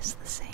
is the same.